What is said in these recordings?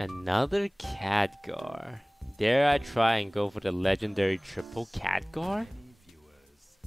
Another Khadgar. Dare I try and go for the legendary triple Khadgar?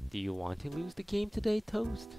Do you want to lose the game today, Toast?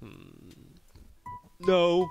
Hmm. No.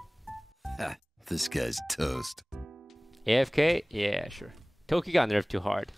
This guy's toast. AFK? Yeah, sure. Toki got nerfed too hard.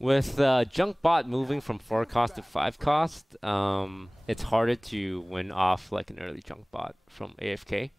With uh, Junk Bot moving from 4 cost to 5 cost, um, it's harder to win off like an early Junk Bot from AFK.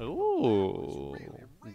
Ooh,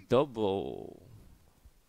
double.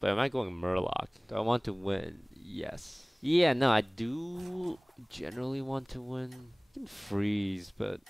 But am I going Murloc? Do I want to win? Yes. Yeah, no, I do generally want to win. I can freeze, but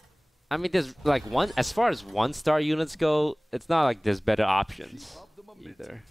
I mean, there's like one as far as one star units go, it's not like there's better options either.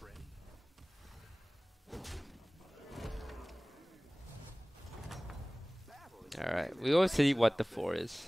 All right, we always see what the four is.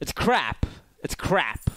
It's crap. It's crap.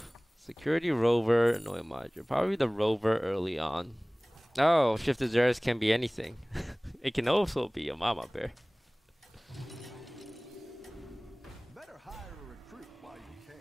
Security rover, Noimodger. Probably the rover early on. Oh, Shifter Zerus can be anything. it can also be a mama bear. Better hire a recruit while you can.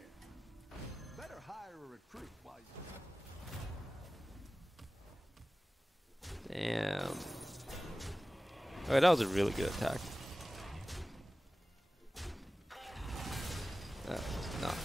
Better hire a recruit while you Damn. Okay, that was a really good attack. That was not.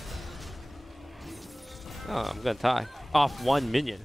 Oh, I'm gonna tie. Off one minion.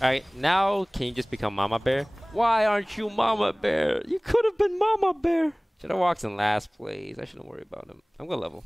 Alright, now can you just become Mama Bear? Why aren't you Mama Bear? You could have been Mama Bear. Shadow Walk's in last place. I shouldn't worry about him. I'm gonna level.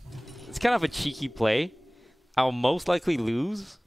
It's kind of a cheeky play. I'll most likely lose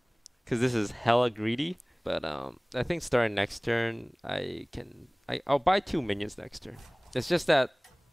because this is hella greedy. But um, I think starting next turn, I can. I, I'll buy two minions next turn. It's just that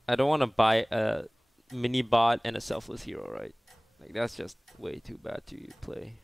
I don't want to buy a mini bot and a selfless hero, right? Like that's just way too bad to play.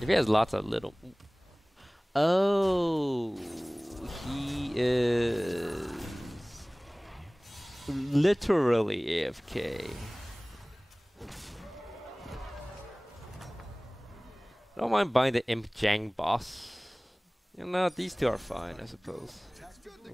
If he has lots of little. Oh, he is literally AFK. I don't mind buying the Imp Gang Boss. You know, these two are fine, I suppose.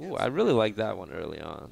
Ooh, I really like that one early on.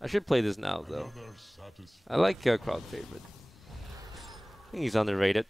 I should play this now, though. I like uh, crowd favorite. I think he's underrated.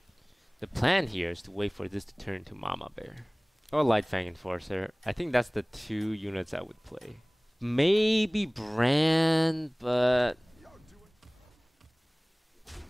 The plan here is to wait for this to turn to Mama Bear. Or Lightfang Enforcer. I think that's the two units I would play. Maybe Brand, but...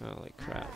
Holy crap.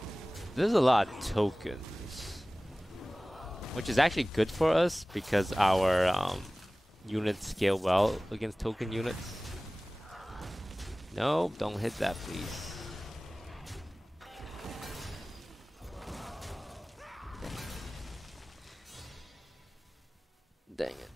There's a lot of tokens. Which is actually good for us because our um, units scale well against token units. No, don't hit that please. Dang it.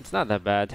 It's not that bad.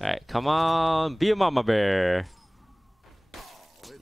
Alright, come on. Be a mama bear.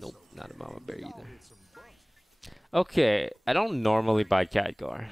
Nope, not a mama bear either. Okay, I don't normally buy Khadgar.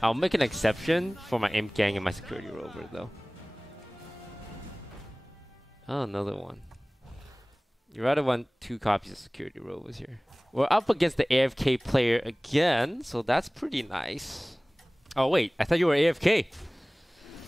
I'll make an exception for my Imp Gang and my Security Rover, though. Oh, another one. You rather want two copies of Security Rovers here. We're up against the AFK player again, so that's pretty nice. Oh wait, I thought you were AFK.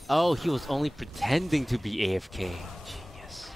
Oh, he was only pretending to be AFK. Genius.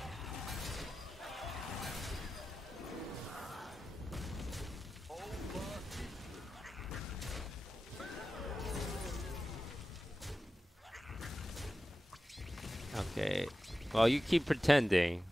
Okay. Well, you keep pretending.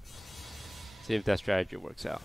See if that strategy works out.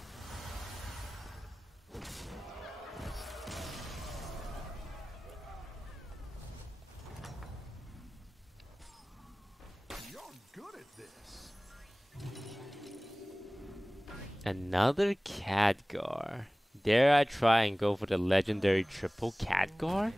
Another Khadgar. Dare I try and go for the legendary triple Khadgar?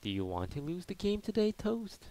Do you want to lose the game today, Toast?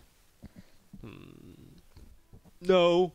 Hmm. No.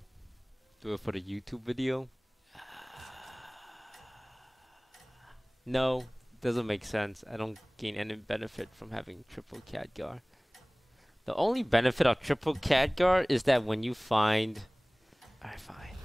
Do it for the YouTube video? No, doesn't make sense. I don't gain any benefit from having triple Khadgar. The only benefit of triple Khadgar is that when you find... Alright, fine.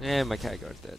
And my Khadgar's dead.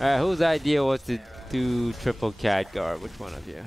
Alright, whose idea was to do triple Khadgar? Which one of you?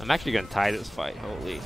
I'm actually gonna tie this fight, holy.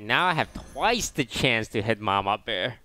Now I have twice the chance to hit Mama Bear.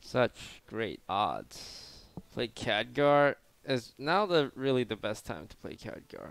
Such great odds. Play Khadgar is now the really the best time to play Khadgar.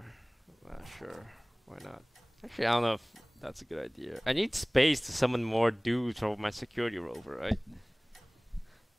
Not sure, why not? Actually, I don't know if that's a good idea. I need space to summon more dudes for my security rover, right?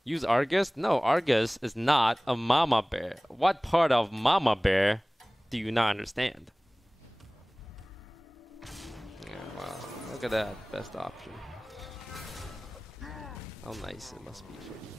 Use Argus? No, Argus is not a mama bear. What part of mama bear do you not understand? Yeah, wow. Look at that. Best option. How nice it must be for you.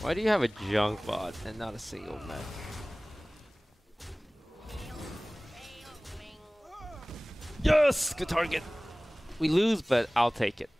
Why do you have a junk bot and not a single mech? Yes! Good target. We lose, but I'll take it.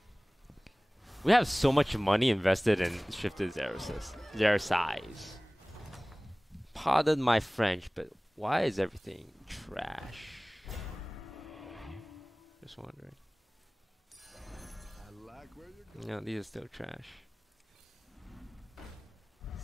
We have so much money invested in Shifter Zerus. Their size. Pardon my French, but why is everything trash? Just wondering. No, these are still trash.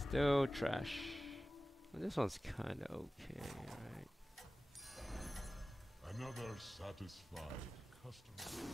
Still trash. Well, this one's kind of okay, right? Another satisfied customer.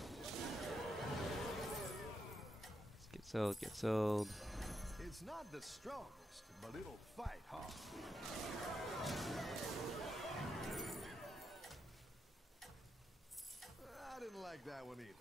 Let's get sold, get sold. It's not the strongest, but it'll fight hard. I didn't like that one either.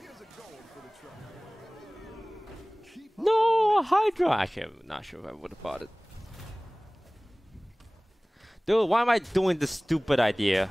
Here's a gold for the trouble. Keep No, Hydra! Actually, I'm not sure if I would have bought it. Dude, why am I doing this stupid idea?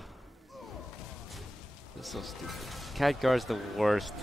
This is so stupid. Khadgar's the worst.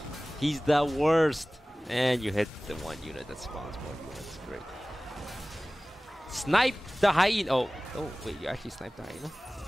He's the worst. And you hit the one unit that spawns more units. Great. Snipe the hyena. Oh, oh, wait, you actually sniped the hyena? Ah,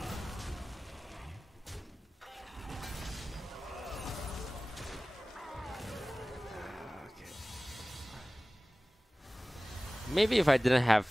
Maybe if I didn't have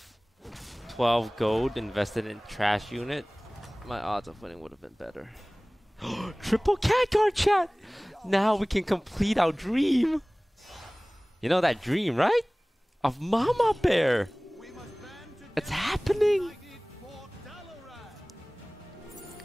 12 gold invested in trash unit, my odds of winning would have been better. Triple Khadgar chat! Now we can complete our dream! You know that dream, right? Of Mama Bear! It's happening!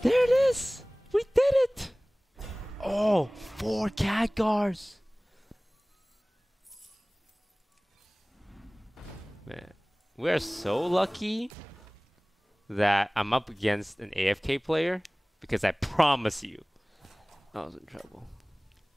There it is! We did it! Oh, four Khadgars! Man, we're so lucky that I'm up against an AFK player because I promise you, I was in trouble.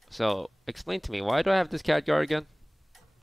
So, explain to me, why do I have this Khadgar again?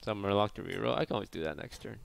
So I'm to reroll. I can always do that next turn.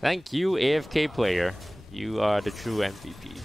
Thank you, AFK player. You are the true MVP.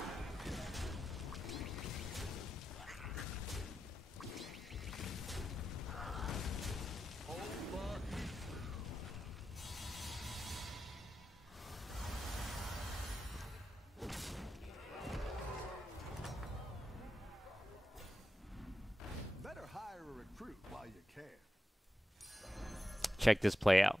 Check this play out.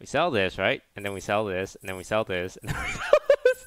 We sell this, right? And then we sell this, and then we sell this, and then we sell this.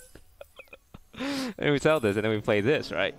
and we sell this, and then we play this, right?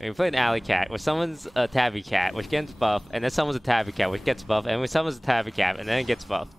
And we play an alley cat, which summons a tabby cat, which gets buffed, and then summons a tabby cat, which gets buffed, and we summons a tabby cat, and then it gets buffed.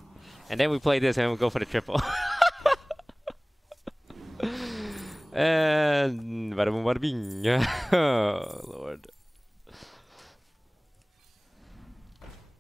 And then we play this, and we go for the triple. and bada boom, bada bing. oh, Lord.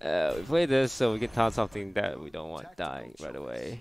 Uh, we play this so we can taunt something that we don't want dying right away.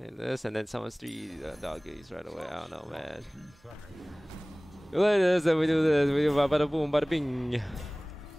And this, and then summons three uh, doggies right away. I don't know, man. We play this, and we do this. We do ba- bada boom, bada bing.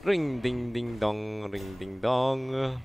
Ring, ding, ding, dong. Ring, ding, dong.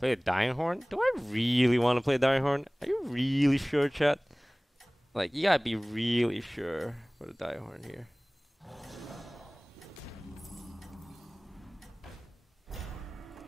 Play a Dying Horn? Do I really want to play Dying Horn? Are you really sure, chat? Like, you gotta be really sure for the die Horn here.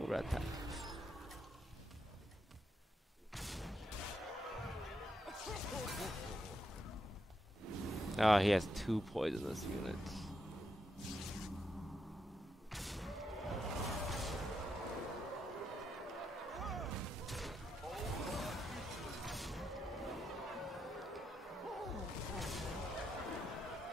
Oh, Rat Pack. Oh, he has two poisonous units.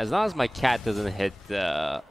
As long as my cat doesn't hit the...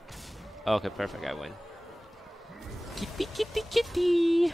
Okay, perfect, I win. Kitty, kitty, kitty!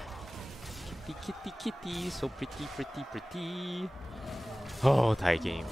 Kitty, kitty, kitty, so pretty, pretty, pretty. Oh, tie game.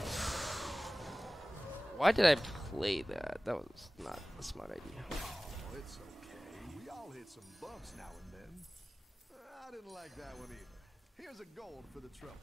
Why did I play that? That was not a smart idea. Oh, it's okay. We all hit some bumps now and then. I didn't like that one either. Here's a gold for the trouble.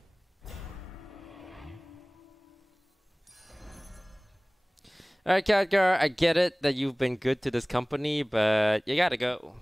Alright, Khadgar, I get it that you've been good to this company, but you gotta go.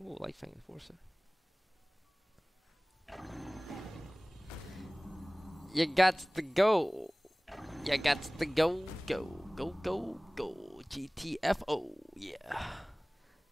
Ooh, Lightfang Enforcer. You got to go. You got to go, go, go, go, go. GTFO, yeah.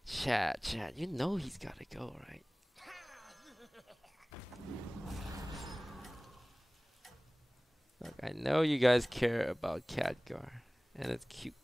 Chat, chat, you know he's gotta go, right? I know you guys care about Khadgar, and it's cute.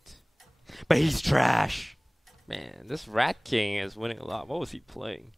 But he's trash! Man, this Rat King is winning a lot. What was he playing?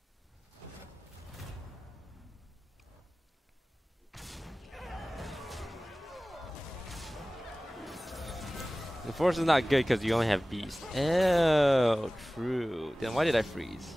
The force is not good because you only have beast. Oh, true. Then why did I freeze?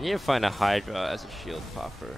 I need to find a Hydra as a shield popper.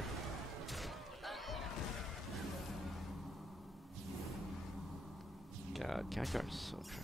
God, Khadgar is so trash.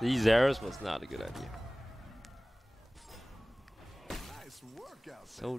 These arrows was not a good idea. Nice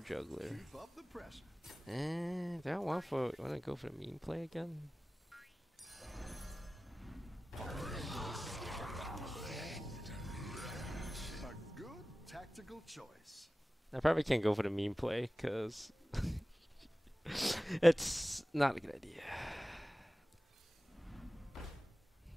juggler. Keep up the. And do I want for want to go for the meme play again? A good tactical choice. I probably can't go for the meme play because it's not a good idea.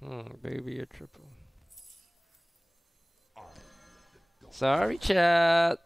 Hmm, baby, a triple. Sorry, chat.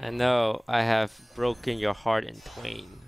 I know I have broken your heart in twain.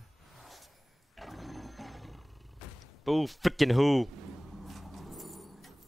Boo, freaking who?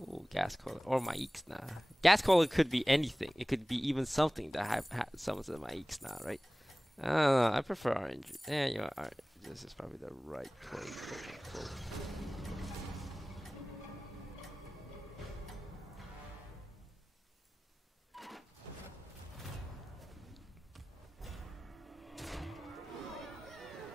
Ooh, Ghastcoiler or my Ixna. Ghastcoiler could be anything. It could be even something that have had summons of Maexxna, right? I don't know. I prefer orange. Yeah, you are. This is probably the right play.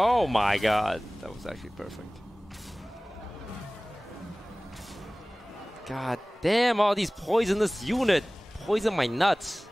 Oh my god, that was actually perfect. God damn, all these poisonous unit poison my nuts.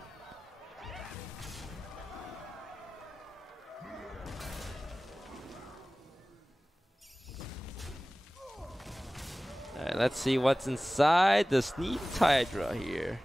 Alright, let's see what's inside the Sneak Hydra here.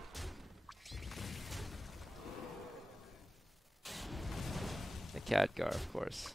The Khadgar, of course.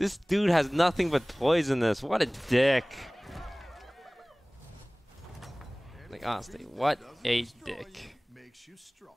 This dude has nothing but poisonous. What a dick. Like honestly, what a dick. Makes you stronger.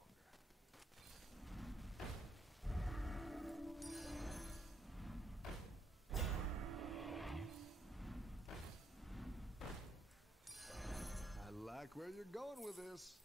I like where you're going with this.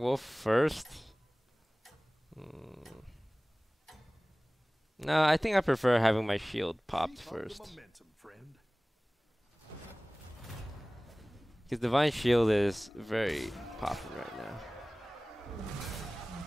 Wolf first. Hmm. No, I think I prefer having my shield popped Keep up the first. Because Divine Shield is very popping right now.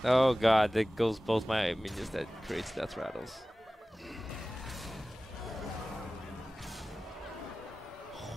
Oh god, that goes both my minions that creates death rattles.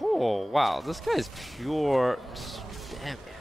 Oh wow, this guy is pure damage.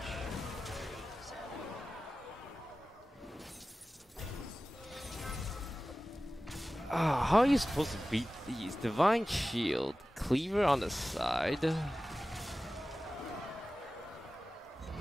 Ah, how are you supposed to beat these? Divine Shield, Cleaver on the side.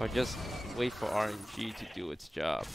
Or just wait for RNG to do its job.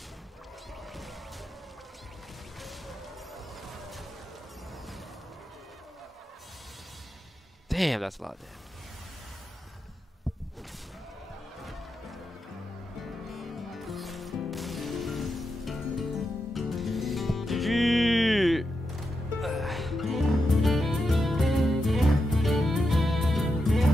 Damn, that's a lot of damage.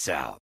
Lights out.